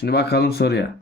Şimdi bakalım soruya.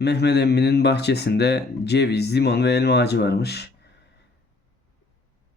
Mehmet Emmi'nin bahçesinde ceviz, limon ve elma ağacı varmış.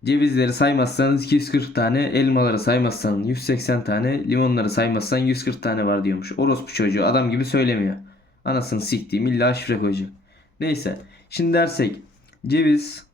Cevizleri saymazsanız 240 tane, elmaları saymazsan 180 tane, limonları saymazsan 140 tane var diyormuş. Orospu çocuğu adam gibi söylemiyor. Anasını siktiğim illa şifre koyacak. Neyse. Şimdi dersek ceviz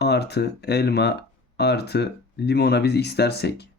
artı elma artı limona biz x dersek.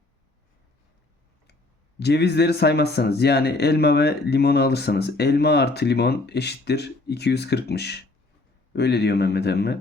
Cevizleri saymazsanız yani elma ve limonu alırsanız elma artı limon eşittir 240'mış. Öyle diyor Mehmet emmi.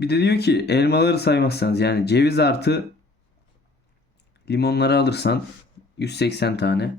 Bir de diyor ki elmaları saymazsanız yani ceviz artı limonları alırsan 180 tane.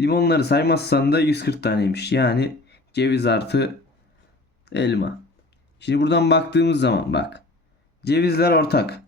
Limonları saymazsan da 140 taneymiş. Yani ceviz artı elma. Şimdi buradan baktığımız zaman bak. Cevizler ortak.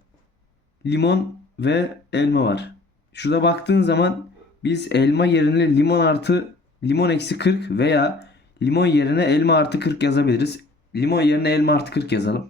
Limon ve elma var. Şurada baktığın zaman biz elma yerine limon artı limon eksi 40 veya limon yerine elma artı 40 yazabiliriz. Limon yerine elma artı 40 yazalım.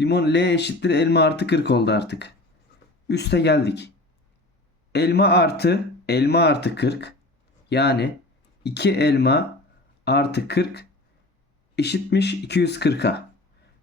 Limon L eşittir elma artı 40 oldu artık. Üste geldik. Elma artı elma artı 40 yani 2 elma artı 40 eşitmiş 240'a.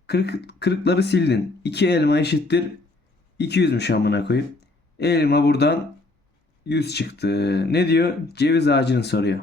40, 40'ları sildin. 2 elma eşittir 200'müş amına koyayım. Elma buradan 100 çıktı. Ne diyor? Ceviz ağacını soruyor.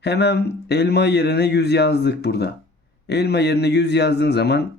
Hemen elma yerine 100 yazdık burada. Elma yerine 100 yazdığın zaman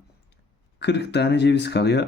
40 tane ceviz kalıyor.